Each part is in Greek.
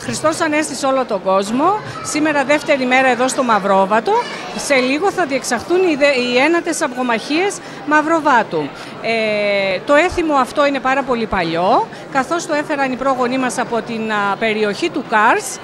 Χριστός Ανέστη σε όλο τον κόσμο. Σήμερα δεύτερη μέρα εδώ στο Μαυρόβατο. Σε λίγο θα διεξαχθούν οι ένατες αυγομαχίες Μαυροβάτου. Ε, το έθιμο αυτό είναι πάρα πολύ παλιό, καθώς το έφεραν οι πρόγονοί μας από την περιοχή του Κάρς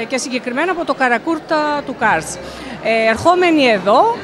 ε, και συγκεκριμένα από το Καρακούρτα του Κάρς. Ε, ερχόμενοι εδώ,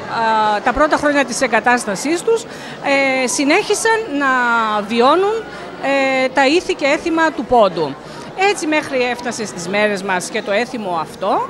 τα πρώτα χρόνια της εγκατάστασής τους, ε, συνέχισαν να βιώνουν ε, τα ήθη και έθιμα του πόντου. Έτσι μέχρι έφτασε στις μέρες μας και το έθιμο αυτό.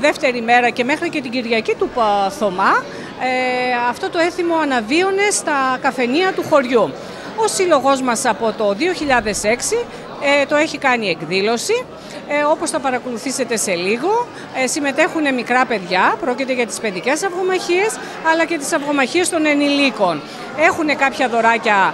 δεύτερη μέρα και μέχρι και την Κυριακή του Θωμά ε, αυτό το έθιμο αναβίωνε στα καφενεία του χωριού. Ο σύλλογός μας από το 2006 ε, το έχει κάνει εκδήλωση. Ε, όπως θα παρακολουθήσετε σε λίγο, ε, συμμετέχουν μικρά παιδιά, πρόκειται για τις παιδικές αυγομαχίες, αλλά και τις αυγομαχίες των ενηλίκων. Έχουν κάποια δωράκια α,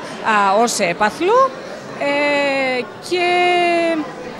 ως έπαθλο, ε, και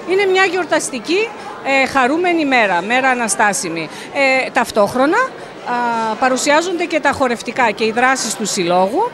είναι μια γιορταστική ε, χαρούμενη μέρα, μέρα αναστάσιμη. Ε, ταυτόχρονα παρουσιάζονται και τα χορευτικά και οι δράσεις του Συλλόγου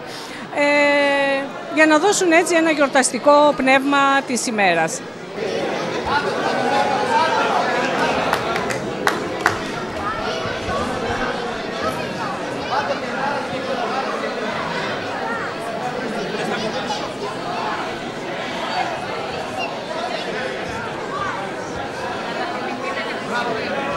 για να δώσουν έτσι ένα γιορταστικό πνεύμα της ημέρας.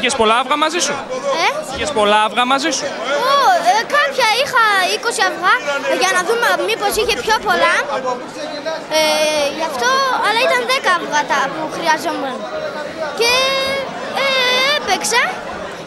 Είχες πολλά αυγά μαζί σου; Ε; Είχες πολλά αυγά μαζί σου; Ω, ε, κάποια είχα 20 αυγά για να δούμε μήπως είχε πιο πολλά. Ε, γι' αυτό, αλλά ήταν 10 αυγά τα που χρειαζόμουν. Και ε, έπαιξα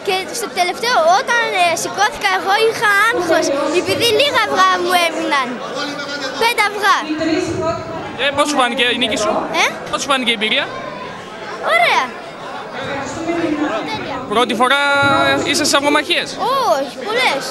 και στο τελευταίο όταν ε, σηκώθηκα εγώ είχα άγχος επειδή λίγα αυγά μου έμειναν. Πέντε αυγά. Ε, πώς σου φάνηκε η νίκη σου; Ε; Πώς σου φάνηκε η εμπειρία; Ωραία. Πρώτη φορά είσαι στις αυγομαχίες; Όχι, πολλές.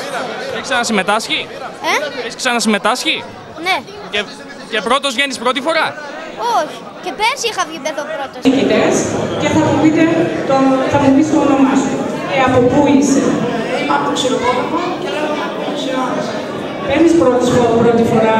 Έχεις ξανασυμμετάσχει; Ε; Έχεις ξανασυμμετάσχει; Ναι. Και, και πρώτος βγαίνεις πρώτη φορά; Όχι. Και πέρσι είχα βγει εδώ πρώτος. και θα μου πείτε το, θα μου πεις το όνομά σου. Και από πού είσαι. Είμαι από το Ξηροκόπημα και λέγω από το Παίρνεις πρώτη, πρώτη φορά,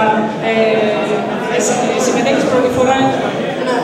ε, συμμετέχεις πρώτη φορά Ναι.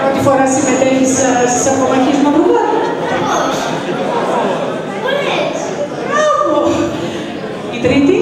Πρώτη φορά συμμετέχεις στις απομαχίες Μαυροβάτου. Πολλές. Μπράβο. Η τρίτη;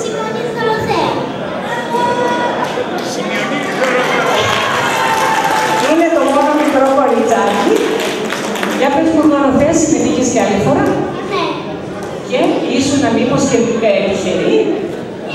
Συμφωνεί Δωροθέα. Είναι το μόνο μικρό κοριτσάκι. Για πες μου Δωροθέα, συμμετείχες και άλλη φορά; Ναι. Και ήσουν μήπως και τυχερή;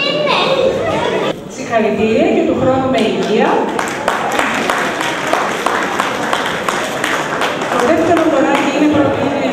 Ε, ναι. Συγχαρητήρια και του χρόνου με υγεία. Το δεύτερο δωράκι είναι, προ- είναι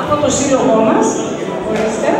από το σύλλογό μας. Ορίστε.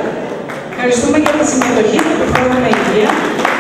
Ευχαριστούμε για τη συμμετοχή και του χρόνου με υγεία.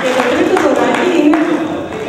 Και το τρίτο δωράκι είναι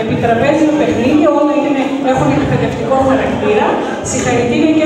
επιτραπέζιο παιχνίδι, όλα είναι, έχουν εκπαιδευτικό χαρακτήρα. Συγχαρητήρια και